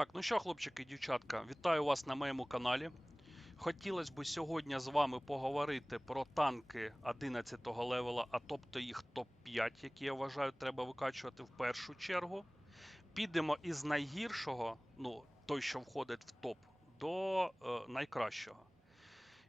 Так, ну що, хлопчики і дівчатка, вітаю вас на моєму каналі. Хотілося б сьогодні з вами поговорити про танки 11 левела, а тобто їх топ-5, які я вважаю, треба викачувати в першу чергу. Підемо із найгіршого, ну, той, що входить в топ, до е, найкращого.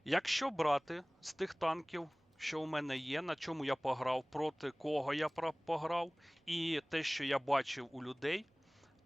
Якщо брати з тих танків, що у мене є, на чому я пограв, проти кого я пограв, і те, що я бачив у людей,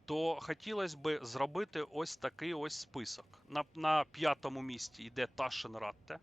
то хотілося б зробити ось такий ось список. На, на п'ятому місці йде Taschen Ratte,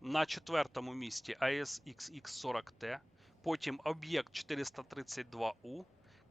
на четвертому місці ASXX40T, потім об'єкт 432U,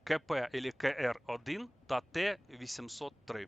КП или КР1 та Т803.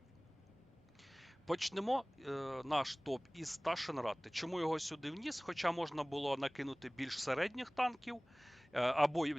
Почнемо е, наш топ із Ratte. Чому його сюди вніс? Хоча можна було накинути більш середніх танків, е, або е,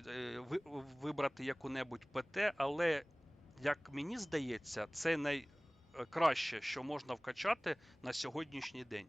вибрати яку-небудь ПТ, але як мені здається, це найкраще, що можна вкачати на сьогоднішній день.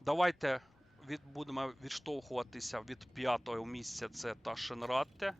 Давайте від, будемо відштовхуватися від п'ятого місця. Це Ташенратте.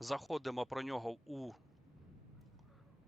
Заходимо про нього у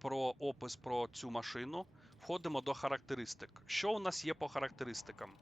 про опис про цю машину. Входимо до характеристик. Що у нас є по характеристикам?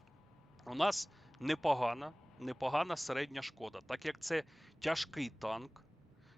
У нас непогана, непогана середня шкода, так як це тяжкий танк,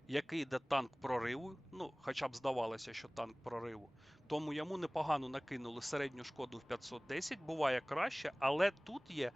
який йде танк прориву, ну, хоча б здавалося, що танк прориву, тому йому непогано накинули середню шкоду в 510, буває краще, але тут є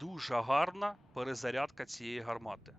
дуже гарна перезарядка цієї гармати.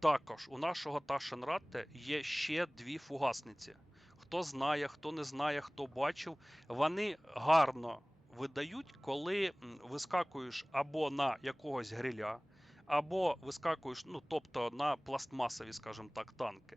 Також у нашого Ташенратте є ще дві фугасниці. Хто знає, хто не знає, хто бачив, вони гарно видають, коли вискакуєш або на якогось гриля, або вискакуєш, ну тобто на пластмасові, скажімо так, танки.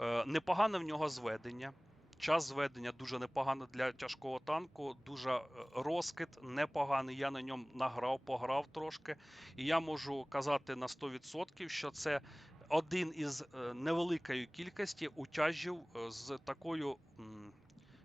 Е, непогане в нього зведення. Час зведення дуже непогано для тяжкого танку, дуже е, розкид непоганий. Я на ньому награв, пограв трошки. І я можу казати на 100%, що це один із е, невеликої кількості утяжів е, з такою,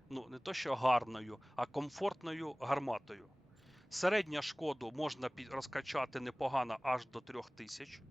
ну не то що гарною, а комфортною гарматою. Середня шкоду можна розкачати непогано аж до 3000.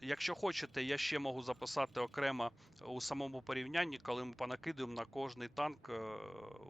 Якщо хочете, я ще можу записати окремо у самому порівнянні, коли ми понакидуємо на кожний танк е,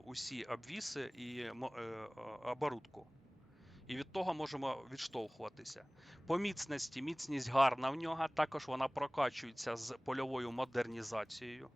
усі обвіси і е, оборудку. І від того можемо відштовхуватися. По міцності, міцність гарна в нього, також вона прокачується з польовою модернізацією.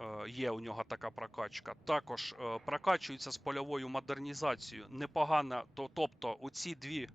Е, Є у нього така прокачка. Також е, прокачується з польовою модернізацією. Непогано, то, тобто оці дві,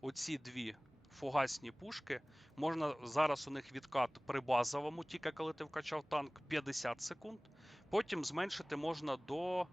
оці дві фугасні пушки, можна зараз у них відкат при базовому, тільки коли ти вкачав танк 50 секунд. Потім зменшити можна до,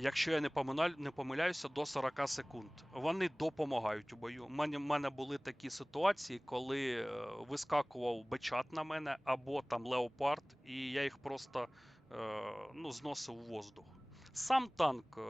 якщо я не, помиляю, не помиляюся, до 40 секунд. Вони допомагають у бою. У мене, мене були такі ситуації, коли е, вискакував бечат на мене або там леопард, і я їх просто е, ну, зносив у воздух. Сам танк е,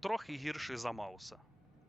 трохи гірший за Мауса.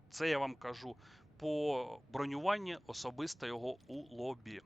Це я вам кажу по бронюванні особисто його у лобі.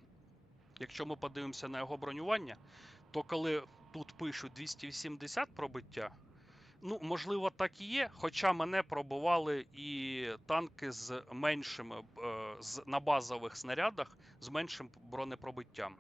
Якщо ми подивимося на його бронювання, то коли тут пишуть 280 пробиття, ну, можливо, так і є, хоча мене пробивали і танки з меншим е, з, на базових снарядах з меншим бронепробиттям.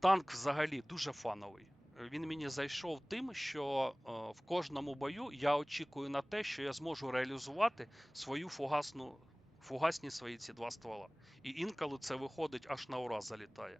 Танк взагалі дуже фановий. Він мені зайшов тим, що е, в кожному бою я очікую на те, що я зможу реалізувати свою фугасну, фугасні свої ці два ствола. І інколи це виходить аж на ура залітає.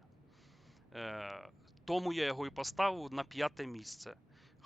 Е, тому я його і поставив на п'яте місце.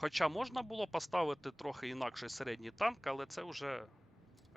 Хоча можна було поставити трохи інакший середній танк, але це вже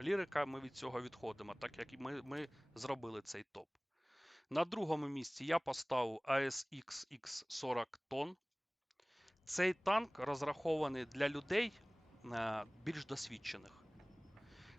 лірика, ми від цього відходимо, так як ми, ми зробили цей топ. На другому місці я поставив ASX X40 тонн. Цей танк розрахований для людей е, більш досвідчених.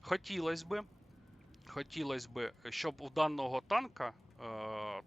Хотілося би, хотілось би, щоб у даного танка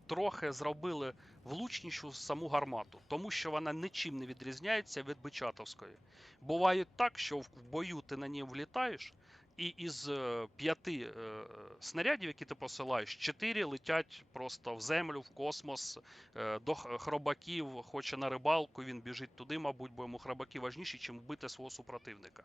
трохи зробили влучнішу саму гармату, тому що вона нічим не відрізняється від бичатовської. Буває так, що в бою ти на ній влітаєш, і із е, п'яти е, снарядів, які ти посилаєш, чотири летять просто в землю, в космос, е, до хробаків, хоче на рибалку, він біжить туди, мабуть, бо йому хробаки важніші, чим вбити свого супротивника.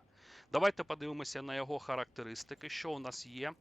Давайте подивимося на його характеристики, що у нас є.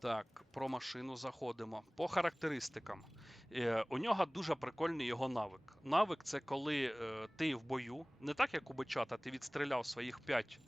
Так, про машину заходимо. По характеристикам. Е, у нього дуже прикольний його навик. Навик це коли е, ти в бою, не так як у бичата, ти відстріляв своїх 5,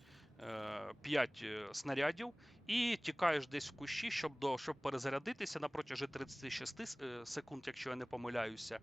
е, 5 снарядів і тікаєш десь в кущі, щоб, до, щоб перезарядитися на протязі 36 е, секунд, якщо я не помиляюся.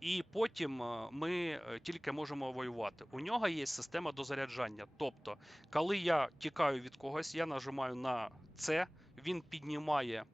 І потім е, ми е, тільки можемо воювати. У нього є система дозаряджання. Тобто, коли я тікаю від когось, я нажимаю на це, він піднімає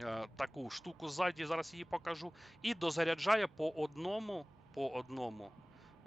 е, таку штуку ззаді, зараз її покажу, і дозаряджає по одному, по одному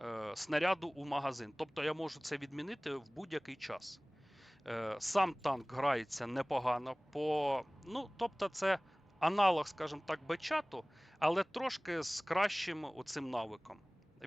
е, снаряду у магазин. Тобто я можу це відмінити в будь-який час. Е, сам танк грається непогано, по, ну, тобто це аналог, скажімо так, бечату, але трошки з кращим оцим навиком.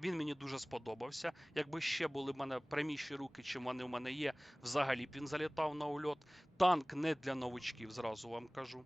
Він мені дуже сподобався. Якби ще були в мене пряміші руки, чим вони в мене є, взагалі б він залітав на ульот. Танк не для новичків, зразу вам кажу.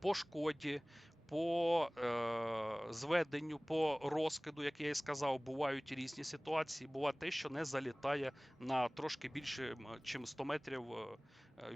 По шкоді, по е, зведенню, по розкиду, як я і сказав, бувають різні ситуації. Буває те, що не залітає на трошки більше, ніж 100 метрів е,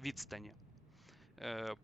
відстані. Е,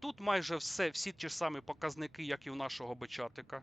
Тут майже все, всі ті ж самі показники, як і у нашого бичатика.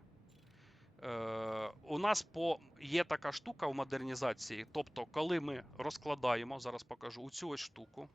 Е, у нас по, є така штука в модернізації. Тобто, коли ми розкладаємо, зараз покажу у цю ось штуку,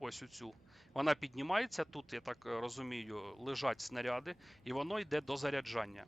ось у цю, вона піднімається. Тут, я так е, розумію, лежать снаряди, і воно йде до заряджання.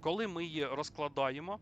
Коли ми її розкладаємо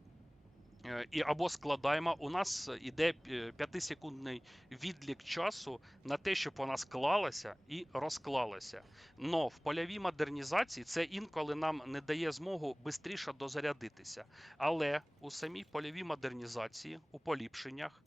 і або складаємо, у нас іде 5-секундний відлік часу на те, щоб вона склалася і розклалася. Но в польовій модернізації це інколи нам не дає змогу швидше дозарядитися. Але у самій польовій модернізації, у поліпшеннях,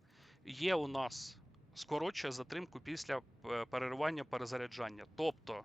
є у нас скорочує затримку після е, переривання перезаряджання. Тобто, е,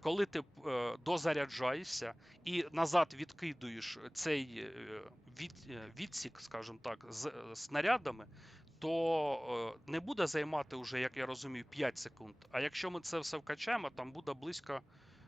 коли ти е, дозаряджаєшся і назад відкидуєш цей е, від, е, відсік, скажімо так, з е, снарядами, то е, не буде займати вже, як я розумію, 5 секунд. А якщо ми це все вкачаємо, там буде близько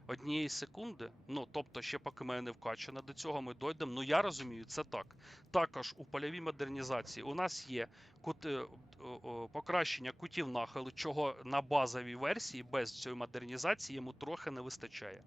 однієї секунди. Ну, тобто, ще поки мене не вкачено, до цього ми дойдемо. Ну я розумію, це так. Також у польовій модернізації у нас є кут, е, покращення кутів нахилу, чого на базовій версії без цієї модернізації йому трохи не вистачає.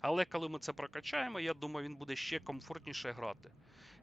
Але коли ми це прокачаємо, я думаю, він буде ще комфортніше грати.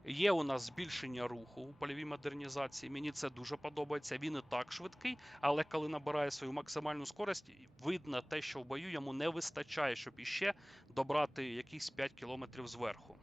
Є у нас збільшення руху у польовій модернізації. Мені це дуже подобається. Він і так швидкий, але коли набирає свою максимальну скорость, видно те, що в бою йому не вистачає, щоб іще добрати якісь 5 кілометрів зверху.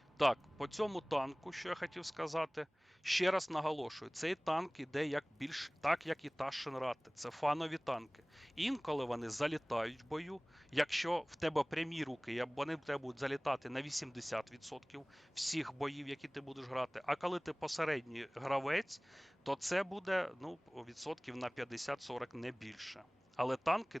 Так, по цьому танку, що я хотів сказати, ще раз наголошую, цей танк іде як більш так, як і та Шенрати. Це фанові танки. Інколи вони залітають в бою. Якщо в тебе прямі руки, вони в тебе будуть залітати на 80% всіх боїв, які ти будеш грати. А коли ти посередній гравець, то це буде ну, відсотків на 50-40 не більше. Але танки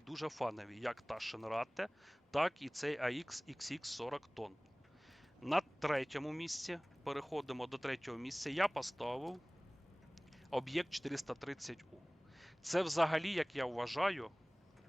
дуже фанові, як та Шенрате, так і цей AX XX 40 тонн. На третьому місці переходимо до третього місця. Я поставив об'єкт 430У. Це взагалі, як я вважаю,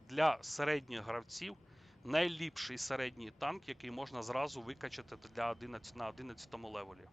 для середніх гравців найліпший середній танк, який можна зразу викачати для 11, на 11 левелі.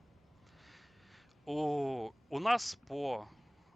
У, у нас по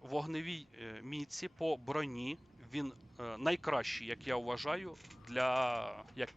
вогневій е, міці, по броні, він е, найкращий, як я вважаю, для, як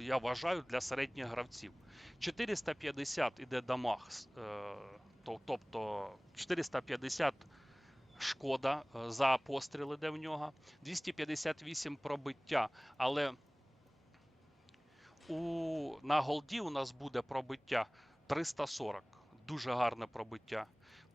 я вважаю, для середніх гравців. 450 іде дамаг, е, тобто 450 шкода е, за постріл іде в нього, 258 пробиття, але у, на голді у нас буде пробиття 340. Дуже гарне пробиття.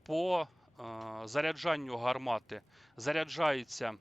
По е, заряджанню гармати заряджається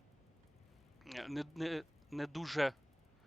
е, не, не, не дуже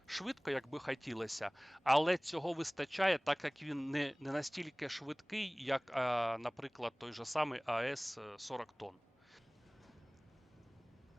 швидко, як би хотілося, але цього вистачає, так як він не, не настільки швидкий, як, е, наприклад, той же самий АС 40 тонн.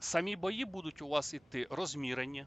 Самі бої будуть у вас іти розмірені.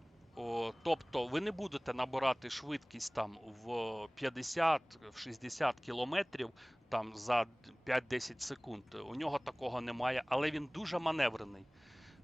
Тобто ви не будете набирати швидкість там в 50-60 кілометрів там за 5-10 секунд. У нього такого немає, але він дуже маневрений.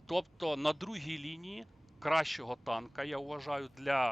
Тобто на другій лінії кращого танка, я вважаю, для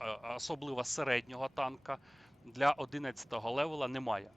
е, е, особливо середнього танка для 11-го левела немає.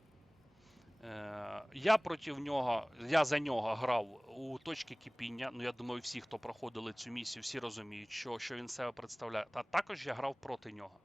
Е, Я проти нього, я за нього грав у точки кипіння. Ну, я думаю, всі, хто проходили цю місію, всі розуміють, що, що він себе представляє. А також я грав проти нього.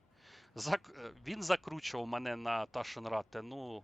Зак... Він закручував мене на Ташенрате. Ну,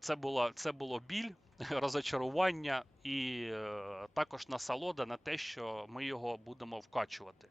це було, це було біль, розочарування і е, також насолода на те, що ми його будемо вкачувати.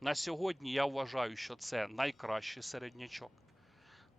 На сьогодні я вважаю, що це найкращий середнячок.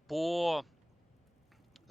По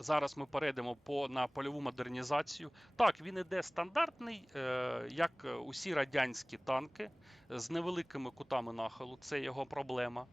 Зараз ми перейдемо по, на польову модернізацію. Так, він іде стандартний, е, як е, усі радянські танки з невеликими кутами нахилу. Це його проблема.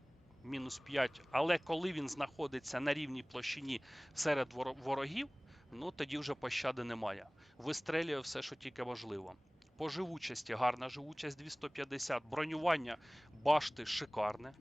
Мінус 5. Але коли він знаходиться на рівній площині серед ворогів, ну тоді вже пощади немає. Вистрелює все, що тільки можливо. По живучості, гарна живучість 250. Бронювання башти шикарне.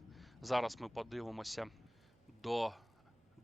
Зараз ми подивимося до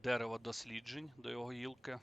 дерева досліджень, до його гілки.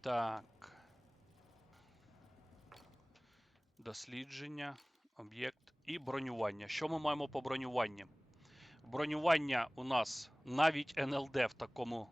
Так. Дослідження, об'єкт і бронювання. Що ми маємо по бронюванні? Бронювання у нас навіть НЛД в такому,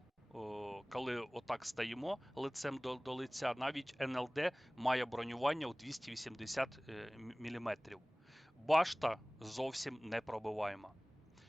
коли отак стоїмо лицем до, до лиця, навіть НЛД має бронювання у 280 мм. Башта зовсім не пробиваема.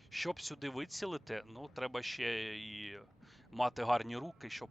Щоб сюди вицілити, ну треба ще і мати гарні руки, щоб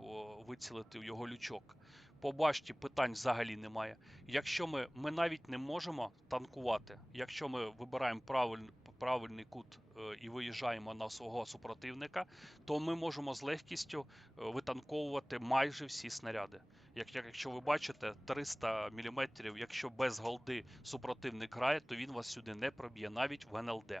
вицілити його лючок. По башті питань взагалі немає. Якщо ми, ми навіть не можемо танкувати, якщо ми вибираємо правиль, правильний кут е, і виїжджаємо на свого супротивника, то ми можемо з легкістю е, витанковувати майже всі снаряди. Як, як, якщо ви бачите, 300 мм, якщо без голди супротивник грає, то він вас сюди не проб'є, навіть в НЛД.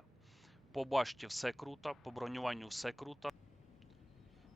По башті все круто, по бронюванню все круто.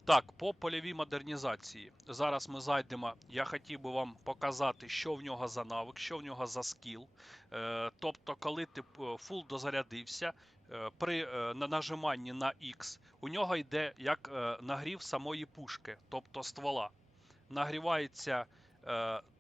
Так, по польовій модернізації. Зараз ми зайдемо. Я хотів би вам показати, що в нього за навик, що в нього за скіл. Е, тобто, коли ти е, фул дозарядився, е, при нажиманні на X, у нього йде як нагрів самої пушки, тобто ствола. Нагрівається,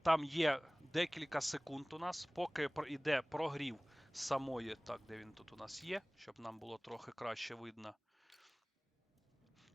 там є декілька секунд у нас, поки йде прогрів самої, так, де він тут у нас є, щоб нам було трохи краще видно.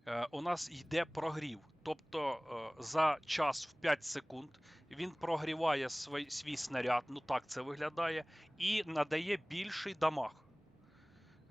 Е, у нас йде прогрів. Тобто е, за час в 5 секунд він прогріває свій, свій снаряд, ну так це виглядає, і надає більший дамаг.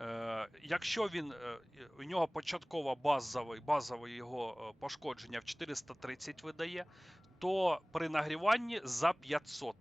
Е, якщо він, у нього початково базове, базове його пошкодження в 430 видає, то при нагріванні за 500.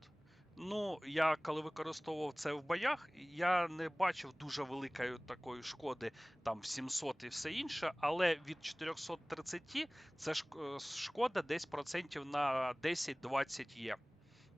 Ну, я коли використовував це в боях, я не бачив дуже великої такої шкоди, там 700 і все інше, але від 430 це е, шкода десь процентів на 10-20 є.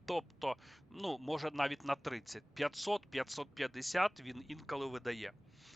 Тобто, ну, може навіть на 30. 500-550 він інколи видає.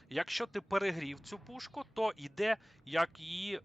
Якщо ти перегрів цю пушку, то йде як її е,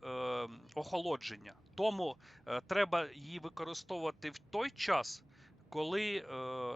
охолодження. Тому е, треба її використовувати в той час, коли е,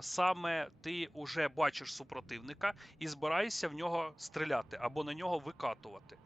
саме ти вже бачиш супротивника і збираєшся в нього стріляти або на нього викатувати.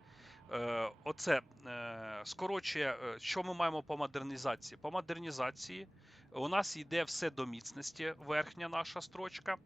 Е, оце е, скорочує, е, що ми маємо по модернізації. По модернізації у нас йде все до міцності, верхня наша строчка.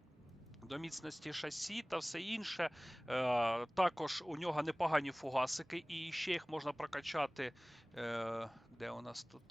До міцності шасі та все інше. Е, також у нього непогані фугасики, і ще їх можна прокачати. Е, де у нас тут?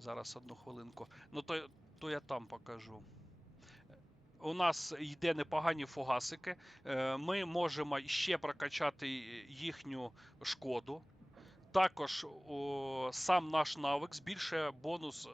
Зараз одну хвилинку. Ну, то, то я там покажу. У нас йде непогані фугасики. Е, Ми можемо ще прокачати їхню шкоду. Також о, сам наш навик збільшує бонус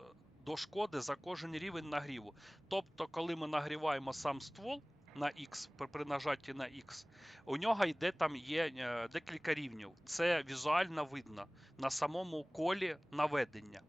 до шкоди за кожен рівень нагріву. Тобто, коли ми нагріваємо сам ствол на X, при, при нажатті на X, у нього йде там є е, декілька рівнів. Це візуально видно на самому колі наведення.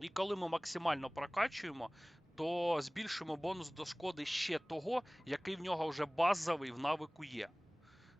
І коли ми максимально прокачуємо, то збільшуємо бонус до шкоди ще того, який в нього вже базовий в навику є.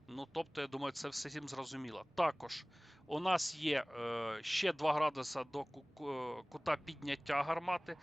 Ну, тобто, я думаю, це все всім зрозуміло. Також у нас є е, ще 2 градуса до ку- кута підняття гармати.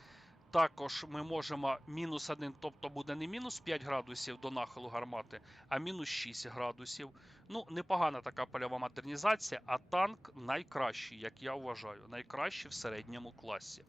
Також ми можемо мінус 1, тобто буде не мінус 5 градусів до нахилу гармати, а мінус 6 градусів. Ну, непогана така польова модернізація, а танк найкращий, як я вважаю, найкращий в середньому класі.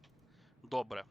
Добре.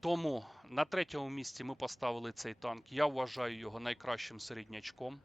Тому на третьому місці ми поставили цей танк. Я вважаю його найкращим середнячком.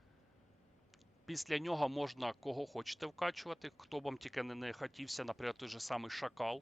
Після нього можна кого хочете вкачувати, хто б вам тільки не, хотівся, наприклад, той же самий шакал.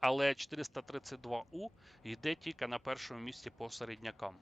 Але 432У йде тільки на першому місці по середнякам.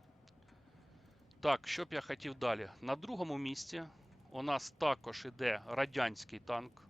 Так, що б я хотів далі? На другому місці у нас також іде радянський танк.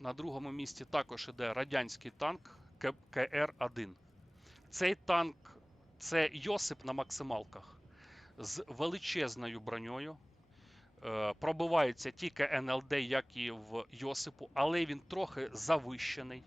На другому місці також іде радянський танк КР-1. Цей танк це Йосип на максималках з величезною броньою. Е, Пробивається тільки НЛД, як і в Йосипу, але він трохи завищений.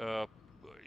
Е,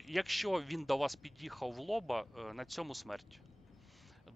Якщо він до вас під'їхав в лоба, е, на цьому смерть.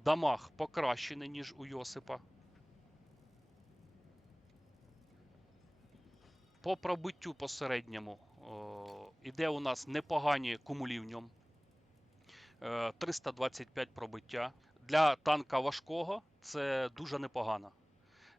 Дамаг покращений, ніж у Йосипа. По пробиттю посередньому іде у нас непогані кумулі в ньому. Е, 325 пробиття. Для танка важкого це дуже непогано.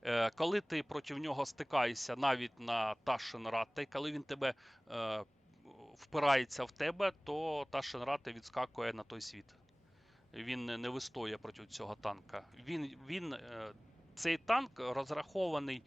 Е, Коли ти проти нього стикаєшся навіть на Ташенрате, коли він тебе е, впирається в тебе, то Ташенрате відскакує на той світ. Він не вистоює проти цього танка. Він, він, цей танк розрахований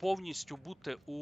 повністю бути у,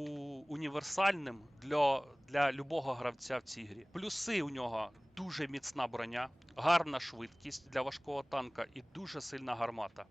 універсальним для, для любого гравця в цій грі. Плюси у нього дуже міцна броня, гарна швидкість для важкого танка і дуже сильна гармата.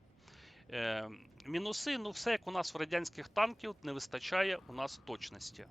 Е, мінуси, ну все як у нас в радянських танків, не вистачає у нас точності.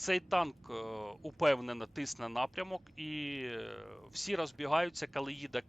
Цей танк е, упевнено тисне напрямок, і е, всі розбігаються, коли їде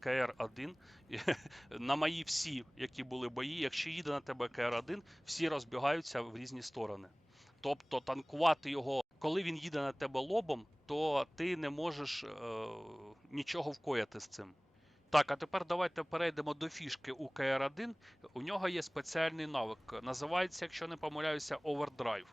КР-1. На мої всі, які були бої, якщо їде на тебе КР-1, всі розбігаються в різні сторони. Тобто танкувати його, коли він їде на тебе лобом, то ти не можеш е, нічого вкояти з цим. Так, а тепер давайте перейдемо до фішки у КР-1. У нього є спеціальний навик. Називається, якщо не помиляюся, Overdrive.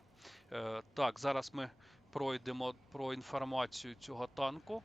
Е, так, зараз ми пройдемо про інформацію цього танку.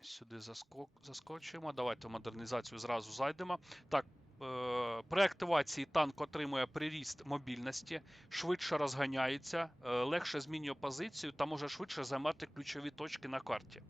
Сюди заскок, заскочимо. Давайте в модернізацію зразу зайдемо. Так, е, при активації танк отримує приріст мобільності, швидше розганяється, е, легше змінює позицію та може швидше займати ключові точки на карті.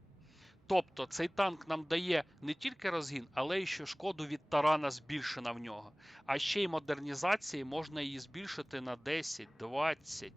Тобто цей танк нам дає не тільки розгін, але й ще шкоду від тарана збільшена в нього. А ще й модернізації можна її збільшити на 10, 20,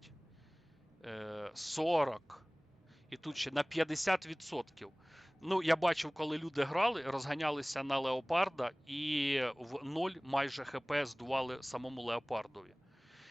е, 40 і тут ще на 50%. Ну, я бачив, коли люди грали, розганялися на леопарда і в 0 майже ХП здували самому леопардові.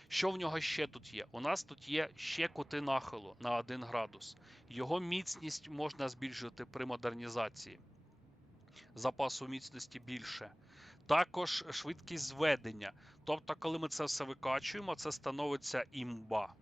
Що в нього ще тут є? У нас тут є ще кути нахилу на 1 градус. Його міцність можна збільшити при модернізації. Запасу міцності більше. Також швидкість зведення. Тобто, коли ми це все викачуємо, це становиться імба.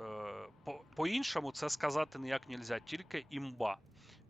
Е, по- По-іншому це сказати ніяк не можна, тільки імба.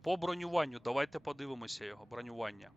По бронюванню, давайте подивимося його бронювання.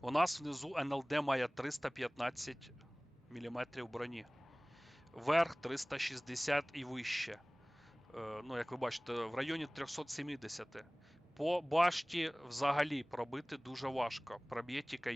У нас внизу НЛД має 315 мм броні. Верх 360 і вище. Е, Ну, як ви бачите, в районі 370. По башті взагалі пробити дуже важко. Проб'є тільки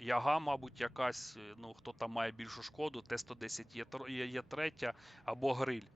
яга, мабуть, якась, е, ну, хто там має більшу шкоду, Т-110 є, тр- є, є третя або гриль.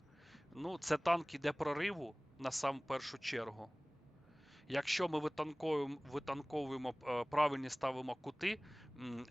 Ну, це танк іде прориву на сам першу чергу. Якщо ми витанковуємо, витанковуємо е, правильні ставимо кути,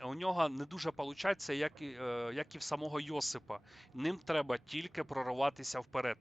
у нього не дуже виходить, як е, як і в самого Йосипа. Ним треба тільки прориватися вперед.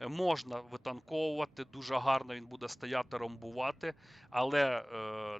Е, Можна витанковувати, дуже гарно він буде стояти, ромбувати, але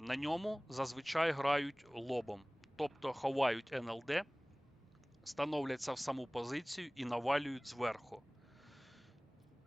на ньому зазвичай грають лобом. Тобто ховають НЛД, становляться в саму позицію і навалюють зверху.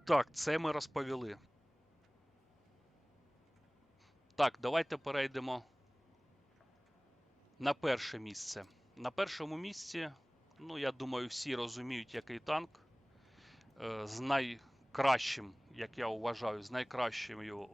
Так, це ми розповіли. Так, давайте перейдемо на перше місце. На першому місці, ну, я думаю, всі розуміють, який танк. Е, з найкращим, як я вважаю, з найкращою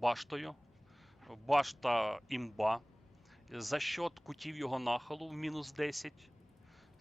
баштою. Башта імба. За счет кутів його нахилу в мінус 10.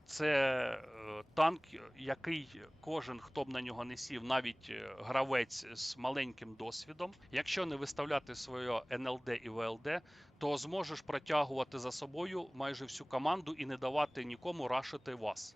Це е, танк, який кожен, хто б на нього не сів, навіть е, гравець з маленьким досвідом, якщо не виставляти своє НЛД і ВЛД, то зможеш протягувати за собою майже всю команду і не давати нікому рашити вас.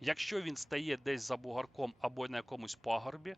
Якщо він стає десь за бугарком або на якомусь пагорбі,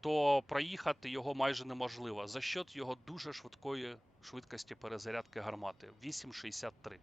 то проїхати його майже неможливо за счет його дуже швидкої швидкості перезарядки гармати 8,63.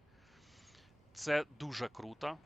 Це дуже круто.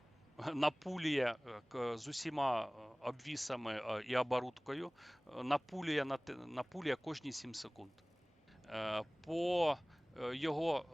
Напулює е, к- з усіма е, обвісами е, і оборудкою. е, Напулює, на, те- напулює кожні 7 секунд. Е, По е, його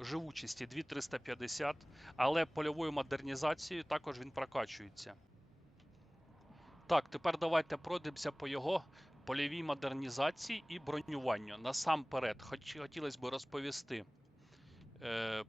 е, живучості 2350, але польовою модернізацією також він прокачується. Так, тепер давайте пройдемося по його польовій модернізації і бронюванню. Насамперед, хоч, хотілося б розповісти е,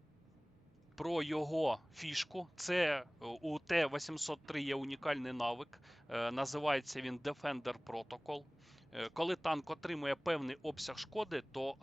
про його фішку. Це е, у Т-803 є унікальний навик. Е, називається він Defender Protocol. Е, Коли танк отримує певний обсяг шкоди, то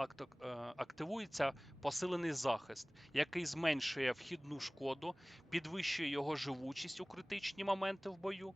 активується посилений захист, який зменшує вхідну шкоду, підвищує його живучість у критичні моменти в бою.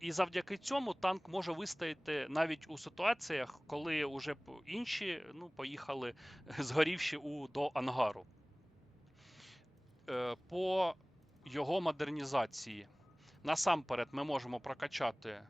І завдяки цьому танк може вистояти навіть у ситуаціях, коли вже інші ну, поїхали згорівши у, до ангару. Е, По його модернізації. Насамперед, ми можемо прокачати е,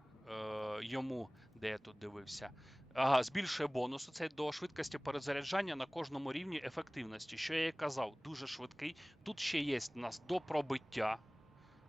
йому, де я тут дивився. Ага, збільшує бонус це до швидкості перезаряджання на кожному рівні ефективності. Що я і казав, дуже швидкий. Тут ще є у нас до пробиття.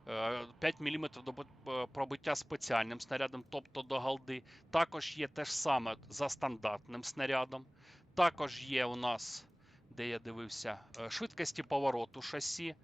е, 5 мм до е, пробиття спеціальним снарядом, тобто до галди. Також є те ж саме за стандартним снарядом. Також є у нас, де я дивився, е, швидкості повороту шасі.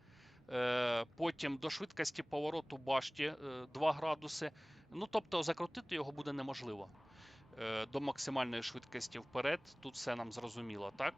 Е, Потім до швидкості повороту башті е, 2 градуси. Ну, тобто закрутити його буде неможливо. Е, До максимальної швидкості вперед. Тут все нам зрозуміло, так?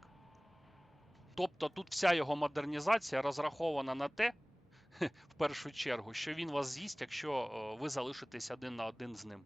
Тобто тут вся його модернізація розрахована на те, в першу чергу, що він вас з'їсть, якщо е, ви залишитесь один на один з ним.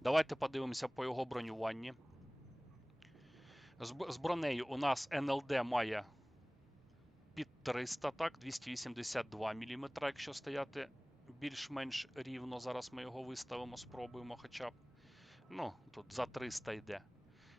Давайте подивимося по його бронюванні. З, бронею у нас НЛД має під 300, так, 282 мм, якщо стояти більш-менш рівно. Зараз ми його виставимо, спробуємо хоча б. Ну, тут за 300 йде.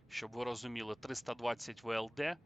Щоб ви розуміли, 320 ВЛД.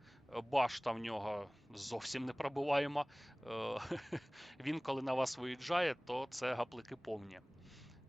Башта в нього зовсім не пробиваємо. Е, Він, коли на вас виїжджає, то це гаплики повні.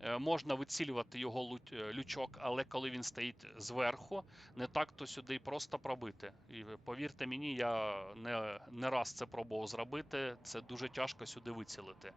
Е, Можна вицілювати його е, лючок, але коли він стоїть зверху, не так то сюди просто пробити. І повірте мені, я не, не раз це пробував зробити. Це дуже тяжко сюди вицілити.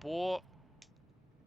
По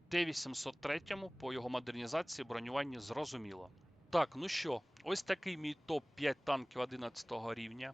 Т-803, по його модернізації, бронюванні зрозуміло. Так, ну що, ось такий мій топ-5 танків 11 рівня.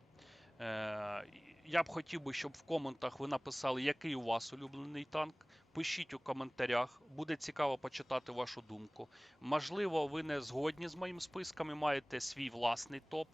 Е, я б хотів би, щоб в коментах ви написали, який у вас улюблений танк. Пишіть у коментарях, буде цікаво почитати вашу думку. Можливо, ви не згодні з моїм списком і маєте свій власний топ.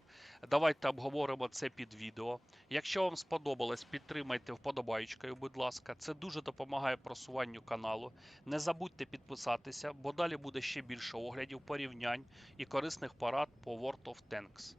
Давайте обговоримо це під відео. Якщо вам сподобалось, підтримайте вподобайкою, будь ласка. Це дуже допомагає просуванню каналу. Не забудьте підписатися, бо далі буде ще більше оглядів, порівнянь і корисних порад по World of Tanks.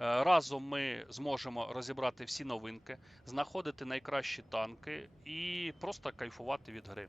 Е, Разом ми зможемо розібрати всі новинки, знаходити найкращі танки і просто кайфувати від гри.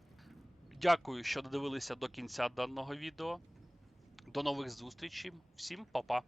Дякую, що додивилися до кінця даного відео. До нових зустрічей. Всім па-па!